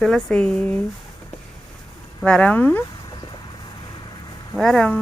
తులసి. వరం. వరం.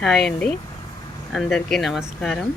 హాయ్ అండి. అందరికీ నమస్కారం.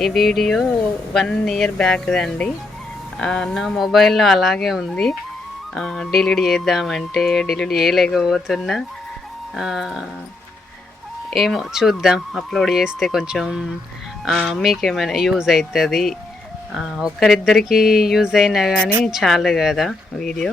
ఈ వీడియో వన్ ఇయర్ బ్యాక్ అండి నా మొబైల్లో అలాగే ఉంది. డిలీట్ చేద్దామంటే డిలీట్ చేయలేకపోతున్నా. ఏమో చూద్దాం. అప్లోడ్ చేస్తే కొంచెం మీకేమైనా యూజ్ అవుతుంది ఒక్కరిద్దరికి యూజ్ అయినా కానీ చాలు కదా వీడియో.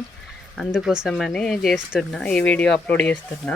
అందుకోసమని చేస్తున్నా ఈ వీడియో అప్లోడ్ చేస్తున్నా.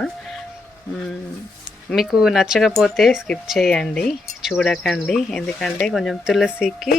మీకు నచ్చకపోతే స్కిప్ చేయండి చూడకండి. ఎందుకంటే కొంచెం తులసికి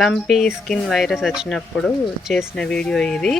లంపీ స్కిన్ వైరస్ వచ్చినప్పుడు చేసిన వీడియో ఇది.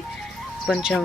కొంచెం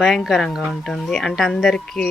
భయంకరంగా ఉంటుంది. అంటే అందరికీ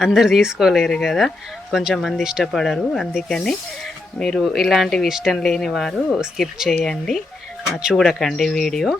అందరు తీసుకోలేరు కదా. కొంచెం మంది ఇష్టపడరు. అందుకని మీరు ఇలాంటివి ఇష్టం లేని వారు స్కిప్ చేయండి. చూడకండి వీడియో.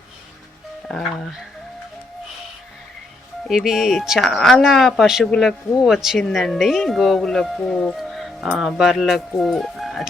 ఇది చాలా పశువులకు వచ్చిందండి. గోవులకు బర్లకు బర్రెలకు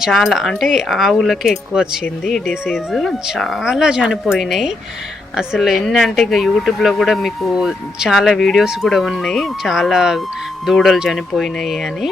చాలా అంటే ఆవులకే ఎక్కువ వచ్చింది డిసీజు. చాలా చనిపోయినాయి. అసలు ఎన్ని అంటే ఇక యూట్యూబ్లో కూడా మీకు చాలా వీడియోస్ కూడా ఉన్నాయి. చాలా దూడలు చనిపోయినాయి అని.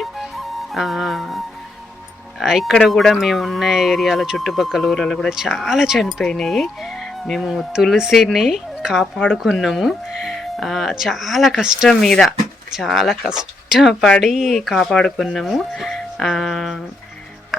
ఇక్కడ కూడా మేము ఉన్న ఏరియాలో చుట్టుపక్కల ఊర్లలో కూడా చాలా చనిపోయినాయి. మేము తులసిని కాపాడుకున్నాము. చాలా కష్టం మీద చాలా కష్టపడి కాపాడుకున్నాము.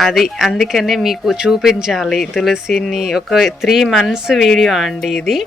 అది అందుకనే మీకు చూపించాలి. తులసిని ఒక త్రీ మంత్స్ వీడియో అండి ఇది.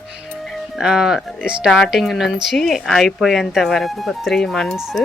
స్టార్టింగ్ నుంచి అయిపోయేంత వరకు ఒక త్రీ మంత్స్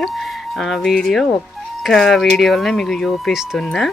వీడియో ఒక్క వీడియోలోనే మీకు చూపిస్తున్నా.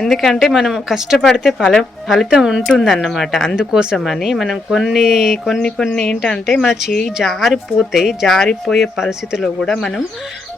ఎందుకంటే మనం కష్టపడితే ఫల ఫలితం ఉంటుందన్నమాట అందుకోసమని. మనం కొన్ని కొన్ని కొన్ని ఏంటంటే మన చేయి జారిపోతాయి జారిపోయే పరిస్థితిలో కూడా మనం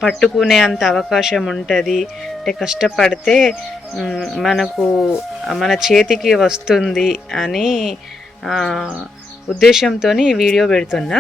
పట్టుకునే అంత అవకాశం ఉంటుంది. అంటే కష్టపడితే మనకు మన చేతికి వస్తుంది అని ఉద్దేశంతో ఈ వీడియో పెడుతున్నా.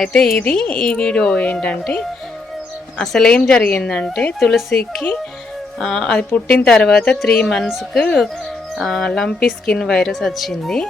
అయితే ఇది ఈ వీడియో ఏంటంటే అసలు ఏం జరిగిందంటే తులసికి అది పుట్టిన తర్వాత త్రీ మంత్స్కి లంపీ స్కిన్ వైరస్ వచ్చింది.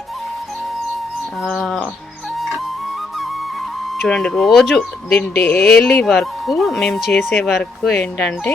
చూడండి రోజు దీని డైలీ వర్క్ మేము చేసే వర్క్ ఏంటంటే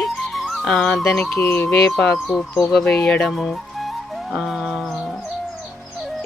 దానికి వేపాకు పొగ వేయడము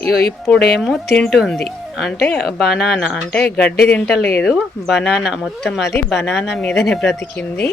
ఇగో ఇప్పుడేమో తింటుంది. అంటే బనానా అంటే గడ్డి తింటలేదు బనానా మొత్తం అది బనానా మీదనే బ్రతికింది.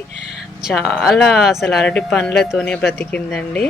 చాలా అసలు అరటి పండ్లతోనే బ్రతికిందండి.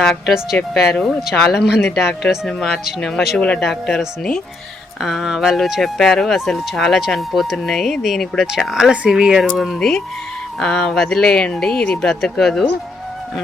డాక్టర్స్ చెప్పారు చాలామంది డాక్టర్స్ని మార్చిన పశువుల డాక్టర్స్ని. వాళ్ళు చెప్పారు అసలు చాలా చనిపోతున్నాయి. దీని కూడా చాలా సివియర్ ఉంది. వదిలేయండి ఇది బ్రతకదు.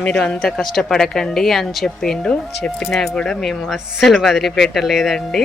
మీరు అంత కష్టపడకండి అని చెప్పిండు. చెప్పినా కూడా మేము అస్సలు వదిలిపెట్టలేదండి.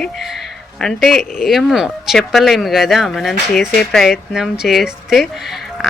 అంటే ఏమో చెప్పలేము కదా. మనం చేసే ప్రయత్నం చేస్తే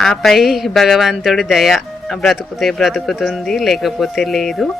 ఆపై భగవంతుడి దయ బ్రతుకుతే బ్రతుకుతుంది లేకపోతే లేదు.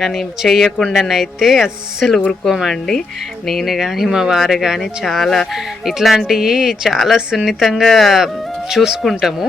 కానీ చేయకుండానైతే అస్సలు ఊరుకోమండి. నేను కానీ మా వారు కానీ చాలా ఇట్లాంటివి చాలా సున్నితంగా చూసుకుంటాము.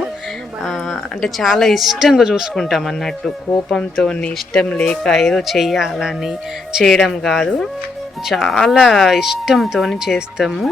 అంటే చాలా ఇష్టంగా చూసుకుంటాం అన్నట్టు. కోపంతో ఇష్టం లేక ఏదో చెయ్యాలని చేయడం కాదు. చాలా ఇష్టంతో చేస్తాము.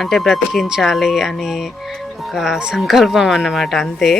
అంటే బ్రతికించాలి అనే ఒక సంకల్పం అన్నమాట అంతే.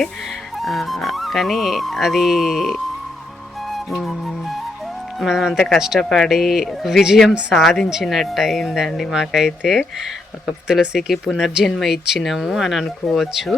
కానీ అది మనం అంత కష్టపడి విజయం సాధించినట్టు అయిందండి మాకైతే. ఒక తులసికి పునర్జన్మ ఇచ్చినాము అని అనుకోవచ్చు.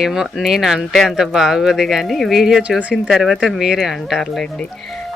ఏమో నేను అంటే అంత బాగోదు కానీ వీడియో చూసిన తర్వాత మీరే అంటారులేండి.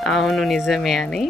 అవును నిజమే అని.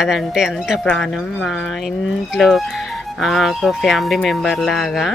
అదంటే అంత ప్రాణం మా ఇంట్లో ఒక ఫ్యామిలీ మెంబర్ లాగా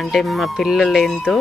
అంటే మా పిల్లలు ఎంతో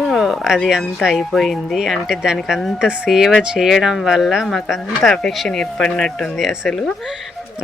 అది అంత అయిపోయింది. అంటే దానికి అంత సేవ చేయడం వల్ల మాకు అంత అఫెక్షన్ ఏర్పడినట్టుంది అసలు.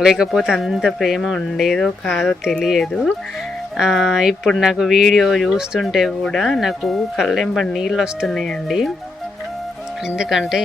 లేకపోతే అంత ప్రేమ ఉండేదో కాదో తెలియదు. ఇప్పుడు నాకు వీడియో చూస్తుంటే కూడా నాకు కళ్ళెంబడి నీళ్ళు వస్తున్నాయండి ఎందుకంటే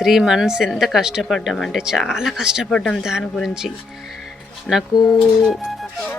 త్రీ మంత్స్ ఎంత కష్టపడ్డాం అంటే చాలా కష్టపడ్డాం దాని గురించి. నాకు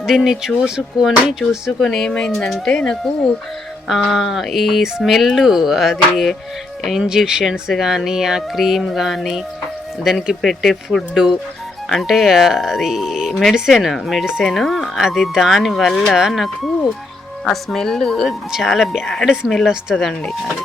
దీన్ని చూసుకొని చూసుకొని ఏమైందంటే నాకు ఈ స్మెల్ అది ఇంజెక్షన్స్ కానీ ఆ క్రీమ్ కానీ దానికి పెట్టే ఫుడ్డు అంటే అది మెడిసిన్ మెడిసిన్ అది దానివల్ల నాకు ఆ స్మెల్ చాలా బ్యాడ్ స్మెల్ వస్తుందండి. అది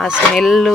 ఆ స్మెల్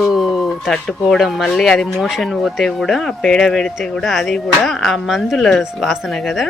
తట్టుకోవడం మళ్ళీ అది మోషన్ పోతే కూడా పేడ పెడితే కూడా అది కూడా ఆ మందుల వాసన కదా.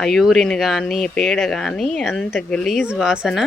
ఆ యూరిన్ కానీ పేడ కానీ అంత గలీజ్ వాసన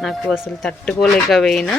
నాకు అసలు తట్టుకోలేకపోయినా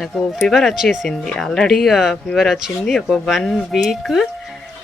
నాకు ఫీవర్ వచ్చేసింది. ఆల్రెడీ ఫీవర్ వచ్చింది. ఒక వన్ వీక్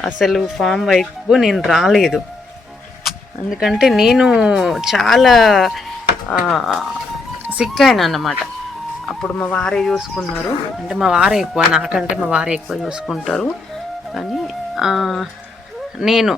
అసలు ఫామ్ వైపు నేను రాలేదు. ఎందుకంటే నేను చాలా సిక్ అయినా అన్నమాట. అప్పుడు మా వారే చూసుకున్నారు. అంటే మా వారే ఎక్కువ. నాకంటే మా వారే ఎక్కువ చూసుకుంటారు. కానీ నేను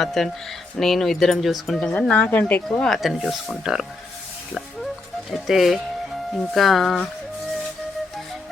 అతను నేను ఇద్దరం చూసుకుంటాం కానీ నాకంటే ఎక్కువ అతను చూసుకుంటారు. అట్లా. అయితే ఇంకా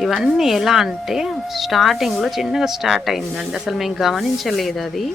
ఇవన్నీ ఎలా అంటే స్టార్టింగ్లో చిన్నగా స్టార్ట్ అయిందండి. అసలు మేము గమనించలేదు అది.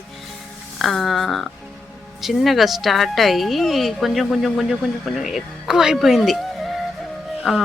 చిన్నగా స్టార్ట్ అయ్యి కొంచెం కొంచెం కొంచెం కొంచెం కొంచెం ఎక్కువ అయిపోయింది.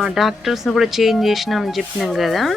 డాక్టర్స్ని కూడా చేంజ్ చేసినామని చెప్పినాం కదా.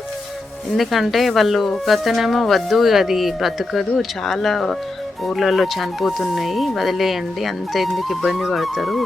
ఎందుకంటే వాళ్ళు ఒకతనేమో వద్దు అది బ్రతకదు చాలా ఊర్లలో చనిపోతున్నాయి. వదిలేయండి అంత ఎందుకు ఇబ్బంది పడతారు?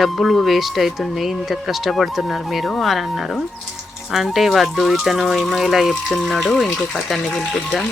డబ్బులు వేస్ట్ అవుతున్నాయి ఇంత కష్టపడుతున్నారు మీరు అని అన్నారు. అంటే వద్దు ఇతను ఏమో ఇలా చెప్తున్నాడు. ఇంకొక అతన్ని పిలిపిద్దాం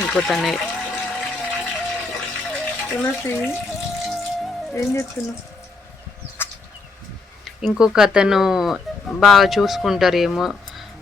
ఏం చెప్తున్నావు ఇంకొక అతను బాగా చూసుకుంటారేమో.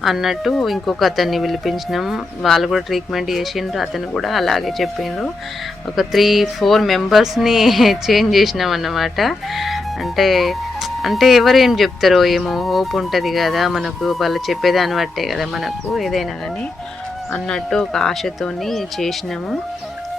అన్నట్టు ఇంకొక అతన్ని పిలిపించినాం. వాళ్ళు కూడా ట్రీట్మెంట్ చేసిండ్రు. అతను కూడా అలాగే చెప్పిండ్రు. ఒక త్రీ ఫోర్ మెంబర్స్ని చేంజ్ చేసినాం అన్నమాట. అంటే అంటే ఎవరేం చెప్తారో ఏమో హోప్ ఉంటుంది కదా మనకు. వాళ్ళు చెప్పేదాన్ని బట్టే కదా మనకు ఏదైనా కానీ. అన్నట్టు ఒక ఆశతోని చేసినాము.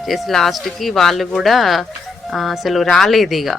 చేసి లాస్ట్కి వాళ్ళు కూడా అసలు రాలేదు ఇక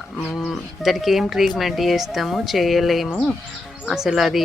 దానికి ఏం ట్రీట్మెంట్ చేస్తాము చేయలేము. అసలు అది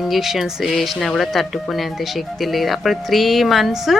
ఇంజెక్షన్స్ వేసినా కూడా తట్టుకునేంత శక్తి లేదు. అప్పుడు త్రీ మంత్స్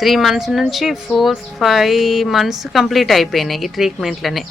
త్రీ మంత్స్ నుంచి ఫోర్ ఫైవ్ మంత్స్ కంప్లీట్ అయిపోయినాయి ఈ ట్రీట్మెంట్లనే.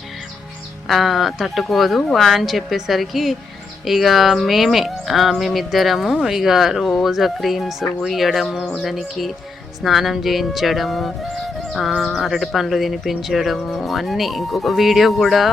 తట్టుకోదు అని చెప్పేసరికి ఇక మేమే మేమిద్దరము ఇక రోజు క్రీమ్స్ ఇవ్వడము దానికి స్నానం చేయించడము అరటి పండ్లు తినిపించడము అన్నీ. ఇంకొక వీడియో కూడా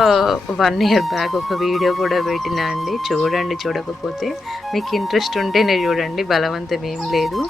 వన్ ఇయర్ బ్యాక్ ఒక వీడియో కూడా పెట్టినా అండి. చూడండి చూడకపోతే మీకు ఇంట్రెస్ట్ ఉంటేనే చూడండి. బలవంతం ఏం లేదు.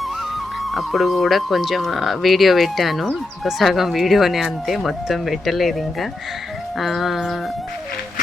అప్పుడు కూడా కొంచెం వీడియో పెట్టాను. ఒక సగం వీడియోనే అంతే మొత్తం పెట్టలేదు ఇంకా.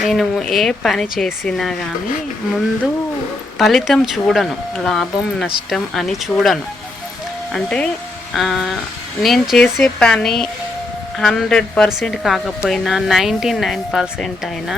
నేను ఏ పని చేసినా కానీ ముందు ఫలితం చూడను. లాభం నష్టం అని చూడను. అంటే నేను చేసే పని హండ్రెడ్ పర్సెంట్ కాకపోయినా నైంటీ నైన్ పర్సెంట్ అయినా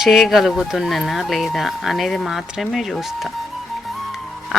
చేయగలుగుతున్నానా లేదా అనేది మాత్రమే చూస్తా.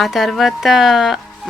ఆ తర్వాత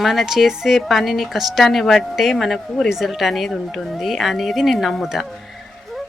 మన చేసే పనిని కష్టాన్ని బట్టే మనకు రిజల్ట్ అనేది ఉంటుంది అనేది నేను నమ్ముతా.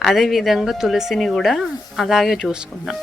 అదేవిధంగా తులసిని కూడా అలాగే చూసుకున్నాం.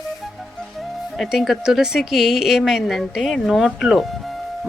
అయితే ఇంకా తులసికి ఏమైందంటే నోట్లో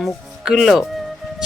ముక్కులో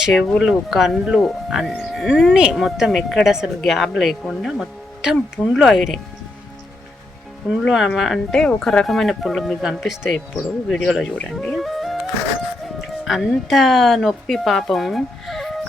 చెవులు కండ్లు అన్నీ మొత్తం ఎక్కడ అసలు గ్యాప్ లేకుండా మొత్తం పుండ్లు అయినాయి. పుండ్లు అంటే ఒక రకమైన పుండ్లు మీకు కనిపిస్తాయి ఇప్పుడు వీడియోలో చూడండి. అంత నొప్పి పాపం.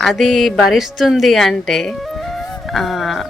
అది భరిస్తుంది అంటే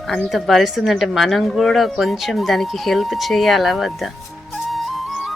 అంత భరిస్తుంది అంటే మనం కూడా కొంచెం దానికి హెల్ప్ చేయాలా వద్దా?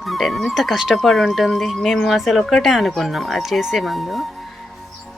అంటే ఎంత కష్టపడి ఉంటుంది. మేము అసలు ఒక్కటే అనుకున్నాం. అది చేసే ముందు.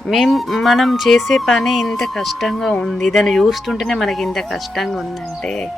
మేము మనం చేసే పని ఇంత కష్టంగా ఉంది. దాన్ని చూస్తుంటేనే మనకి ఇంత కష్టంగా ఉందంటే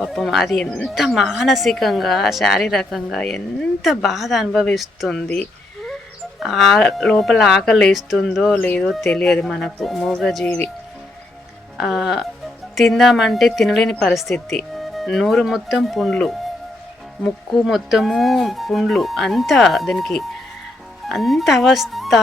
పాపం అది ఎంత మానసికంగా శారీరకంగా ఎంత బాధ అనుభవిస్తుంది. ఆ లోపల ఆకలి వేస్తుందో లేదో తెలియదు మనకు మూగజీవి. తిందామంటే తినలేని పరిస్థితి. నోరు మొత్తం పుండ్లు. ముక్కు మొత్తము పుండ్లు. అంతా దానికి అంత అవస్థ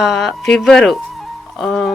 ఫీవరు.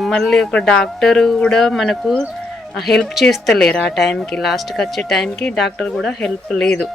మళ్ళీ ఒక డాక్టర్ కూడా మనకు హెల్ప్ చేస్తలేరు ఆ టైంకి లాస్ట్కి వచ్చే టైంకి డాక్టర్ కూడా హెల్ప్ లేదు.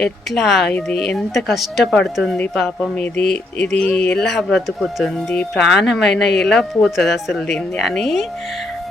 ఎట్లా ఇది? ఎంత కష్టపడుతుంది పాపం ఇది? ఇది ఎలా బ్రతుకుతుంది? ప్రాణమైన ఎలా పోతుంది అసలు దీన్ని అని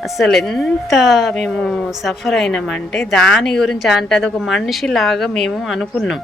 అసలు ఎంత మేము సఫర్ అయినామంటే దాని గురించి అంటే అది ఒక మనిషిలాగా మేము అనుకున్నాం.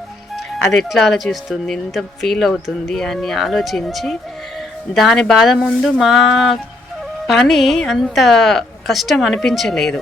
అది ఎట్లా ఆలోచిస్తుంది? ఎంత ఫీల్ అవుతుంది అని ఆలోచించి దాని బాధ ముందు మా పని అంత కష్టం అనిపించలేదు.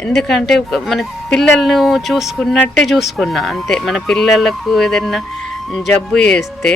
ఎందుకంటే మన పిల్లలను చూసుకున్నట్టే చూసుకున్నా అంతే. మన పిల్లలకు ఏదైనా జబ్బు చేస్తే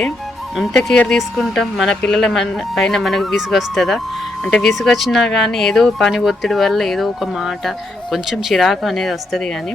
ఎంత కేర్ తీసుకుంటాం? మన పిల్లల మన పైన మనకు విసుగొస్తుందా? అంటే విసుగొచ్చినా కానీ ఏదో పని ఒత్తిడి వల్ల ఏదో ఒక మాట కొంచెం చిరాకు అనేది వస్తుంది కానీ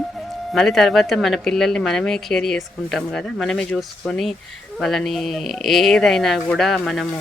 మళ్ళీ తర్వాత మన పిల్లల్ని మనమే కేర్ చేసుకుంటాం కదా. మనమే చూసుకొని వాళ్ళని ఏదైనా కూడా మనము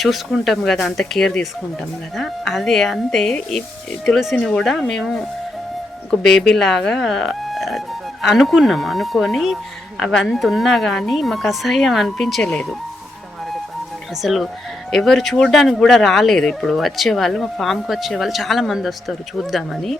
చూసుకుంటాం కదా అంత కేర్ తీసుకుంటాం కదా. అదే అంతే. ఈ తులసిని కూడా మేము ఒక బేబీ లాగా అనుకున్నాం. అనుకొని అవి అంత ఉన్నా కానీ మాకు అసహ్యం అనిపించలేదు. అసలు ఎవరు చూడడానికి కూడా రాలేదు. ఇప్పుడు వచ్చేవాళ్ళు మా ఫామ్కి వచ్చేవాళ్ళు చాలా మంది వస్తారు చూద్దామని.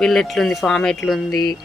వీళ్ళు ఎట్లుంది ఫామ్ ఎట్లుంది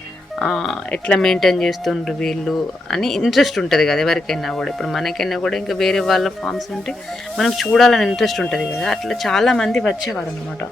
ఎట్లా మెయింటైన్ చేస్తుండ్రు వీళ్ళు అని ఇంట్రెస్ట్ ఉంటుంది కదా ఎవరికైనా కూడా. ఇప్పుడు మనకైనా కూడా ఇంకా వేరే వాళ్ళ ఫామ్స్ ఉంటే మనకు చూడాలని ఇంట్రెస్ట్ ఉంటుంది కదా. అట్లా చాలామంది వచ్చేవారు అనమాట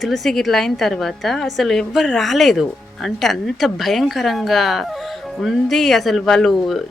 తులసికి ఇట్లా అయిన తర్వాత అసలు ఎవ్వరు రాలేదు. అంటే అంత భయంకరంగా ఉంది. అసలు వాళ్ళు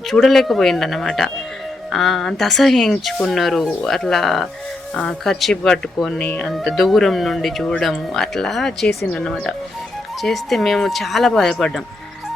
చూడలేకపోయిండ్రు అనమాట అంత అసహ్యించుకున్నారు. అట్లా ఖర్చు పట్టుకొని అంత దూరం నుండి చూడము అట్లా చేసిండనమాట చేస్తే మేము చాలా బాధపడ్డాం.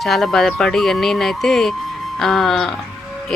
చాలా బాధపడి నేనైతే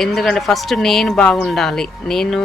ఎందుకంటే ఫస్ట్ నేను బాగుండాలి. నేను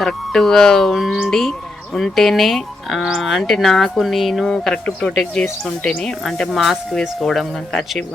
కరెక్ట్గా ఉండి ఉంటేనే అంటే నాకు నేను కరెక్ట్ ప్రొటెక్ట్ చేసుకుంటేనే అంటే మాస్క్ వేసుకోవడం కానీ కర్చీఫ్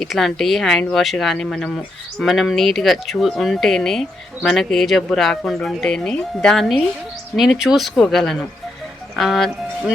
ఇట్లాంటి ఇట్లాంటివి హ్యాండ్ వాష్ కానీ మనము మనం నీట్గా చూ ఉంటేనే మనకు ఏ జబ్బు రాకుండా ఉంటేనే దాన్ని నేను చూసుకోగలను.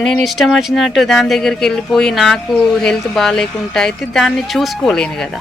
నేను ఇష్టం వచ్చినట్టు దాని దగ్గరికి వెళ్ళిపోయి నాకు హెల్త్ బాగాలేకుండా అయితే దాన్ని చూసుకోలేను కదా.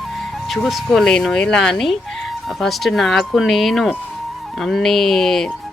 చూసుకోలేను. ఎలా అని ఫస్ట్ నాకు నేను అన్నీ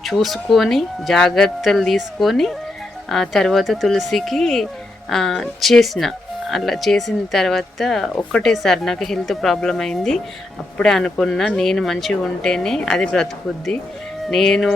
చూసుకొని జాగ్రత్తలు తీసుకొని తర్వాత తులసికి చేసిన. అలా చేసిన తర్వాత ఒక్కటేసారి నాకు హెల్త్ ప్రాబ్లం అయింది. అప్పుడే అనుకున్నా నేను మంచిగా ఉంటేనే అది బ్రతుకుద్ది. నేను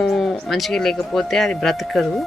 మంచిగా లేకపోతే అది బ్రతకదు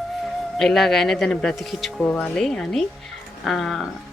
ఎలాగైనా దాన్ని బ్రతికించుకోవాలి అని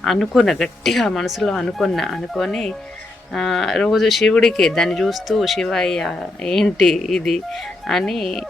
అనుకున్న గట్టిగా మనసులో అనుకున్న. అనుకొని రోజు శివుడికి దాన్ని చూస్తూ శివయ్య ఏంటి ఇది? అని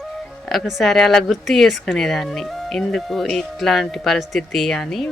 ఒకసారి అలా గుర్తు చేసుకునేదాన్ని. ఎందుకు ఇట్లాంటి పరిస్థితి? అని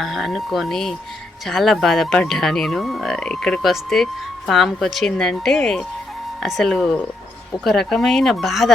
అనుకొని చాలా బాధపడ్డా నేను. ఇక్కడికి వస్తే ఫామ్కి వచ్చిందంటే అసలు ఒక రకమైన బాధ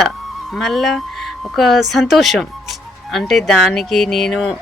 మళ్ళా ఒక సంతోషం. అంటే దానికి నేను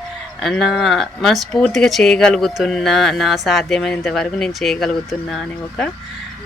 నా మనస్ఫూర్తిగా చేయగలుగుతున్నా నా సాధ్యమైనంత వరకు నేను చేయగలుగుతున్నా అనే ఒక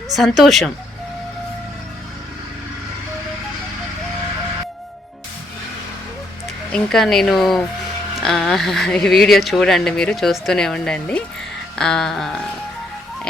సంతోషం. ఇంకా నేను ఈ వీడియో చూడండి మీరు చూస్తూనే ఉండండి.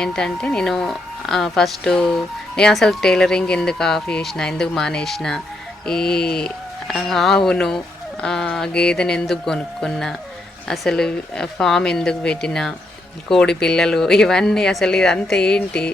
ఏంటంటే నేను ఫస్ట్ నేను అసలు టైలరింగ్ ఎందుకు ఆఫ్ చేసిన ఎందుకు మానేసిన ఈ ఆవును గేదెను ఎందుకు కొనుక్కున్నా అసలు ఫామ్ ఎందుకు పెట్టిన కోడి పిల్లలు ఇవన్నీ అసలు ఇదంతా ఏంటి?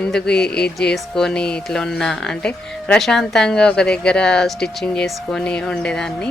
ఎందుకు ఇది చేసుకొని ఇట్లా ఉన్నా? అంటే ప్రశాంతంగా ఒక దగ్గర స్టిచ్చింగ్ చేసుకొని ఉండేదాన్ని.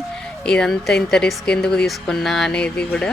ఇదంతా ఇంత రిస్క్ ఎందుకు తీసుకున్నా అనేది కూడా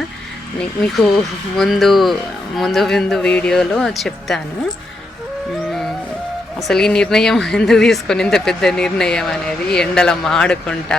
మీకు ముందు ముందు ముందు వీడియోలో చెప్తాను. అసలు ఈ నిర్ణయం ఎందుకు తీసుకొని ఇంత పెద్ద నిర్ణయం అనేది ఎండల మాడుకుంటా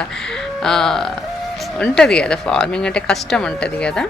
ఉంటుంది కదా ఫార్మింగ్ అంటే కష్టం ఉంటుంది కదా.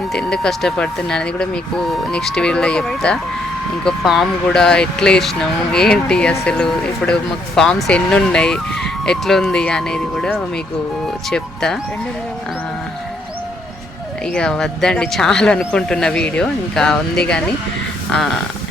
ఇంత ఎందుకు కష్టపడుతున్నా అనేది కూడా మీకు నెక్స్ట్ వీడియోలో చెప్తా. ఇంకో ఫామ్ కూడా ఎట్లా వేసినాం ఏంటి అసలు? ఇప్పుడు మాకు ఫామ్స్ ఎన్ని ఉన్నాయి ఎట్లుంది అనేది కూడా మీకు చెప్తా. ఇక వద్దండి చాలు అనుకుంటున్న వీడియో. ఇంకా ఉంది కానీ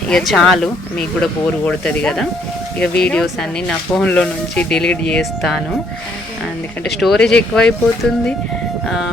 ఇక చాలు. మీకు కూడా బోర్ కొడుతుంది కదా. ఇక వీడియోస్ అన్నీ నా ఫోన్లో నుంచి డిలీట్ చేస్తాను. ఎందుకంటే స్టోరేజ్ ఎక్కువైపోతుంది.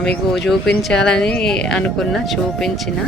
మీకు చూపించాలని అనుకున్న చూపించిన.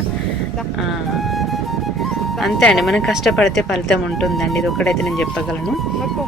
అంతే అండి. మనం కష్టపడితే ఫలితం ఉంటుందండి. ఇది ఒక్కడైతే నేను చెప్పగలను.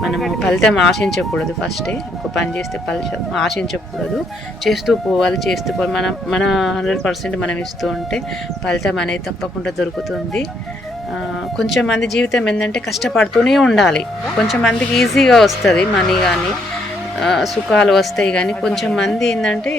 మనం ఫలితం ఆశించకూడదు ఫస్టే ఒక పని చేస్తే ఫలితం ఆశించకూడదు. చేస్తూ పోవాలి చేస్తూ పోవాలి. మన మన హండ్రెడ్ పర్సెంట్ మనం ఇస్తూ ఉంటే ఫలితం అనేది తప్పకుండా దొరుకుతుంది. కొంచెం మంది జీవితం ఏంటంటే కష్టపడుతూనే ఉండాలి. కొంచెం మందికి ఈజీగా వస్తుంది మనీ కానీ సుఖాలు వస్తాయి కానీ కొంచెం మంది ఏంటంటే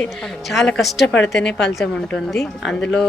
చాలా కష్టపడితేనే ఫలితం ఉంటుంది. అందులో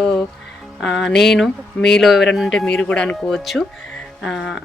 నేను మీలో ఎవరైనా ఉంటే మీరు కూడా అనుకోవచ్చు.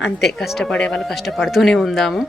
అంతే కష్టపడే వాళ్ళు కష్టపడుతూనే ఉందాము.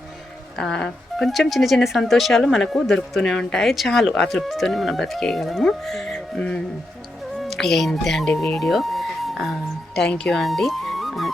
కొంచెం చిన్న చిన్న సంతోషాలు మనకు దొరుకుతూనే ఉంటాయి. చాలు ఆ తృప్తితోనే మనం బ్రతికేయగలము. ఇక ఇంతే అండి వీడియో. థ్యాంక్ యూ అండి.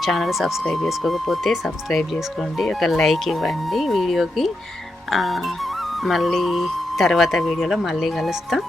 ఛానల్ సబ్స్క్రైబ్ చేసుకోకపోతే సబ్స్క్రైబ్ చేసుకోండి. ఒక లైక్ ఇవ్వండి వీడియోకి. మళ్ళీ తర్వాత వీడియోలో మళ్ళీ కలుస్తాం.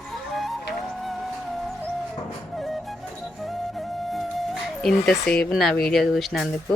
ఇంతసేపు నా వీడియో చూసినందుకు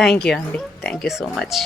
థ్యాంక్ యూ అండి. థ్యాంక్ యూ సో మచ్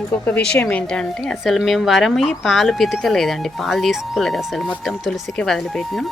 ఇంకొక విషయం ఏంటంటే అసలు మేము వరమయ్యి పాలు పితకలేదండి. పాలు తీసుకోలేదు అసలు. మొత్తం తులసికి వదిలిపెట్టినాం.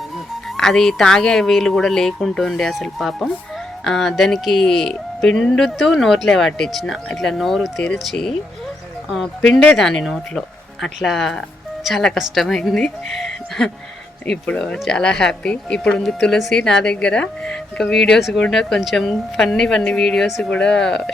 అది తాగే వీలు కూడా లేకుంటుండే అసలు పాపం. దానికి పిండుతూ నోట్లే పట్టించిన. ఇట్లా నోరు తెరిచి పిండేదాన్ని నోట్లో. అట్లా చాలా కష్టమైంది. ఇప్పుడు చాలా హ్యాపీ. ఇప్పుడు ఉంది తులసి నా దగ్గర. ఇంకా వీడియోస్ కూడా కొంచెం ఫన్నీ ఫన్నీ వీడియోస్ కూడా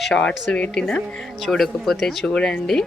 షార్ట్స్ పెట్టిన. చూడకపోతే చూడండి.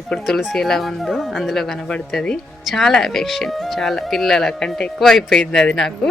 ఇప్పుడు తులసి ఎలా ఉందో అందులో కనబడుతుంది. చాలా అఫెక్షన్ చాలా పిల్లల కంటే ఎక్కువ అయిపోయింది అది నాకు.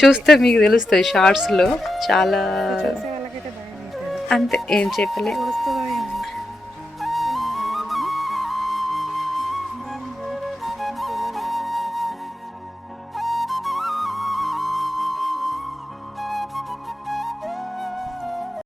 చూస్తే మీకు తెలుస్తుంది షార్ట్స్లో చాలా అంతే ఏం చెప్పలే.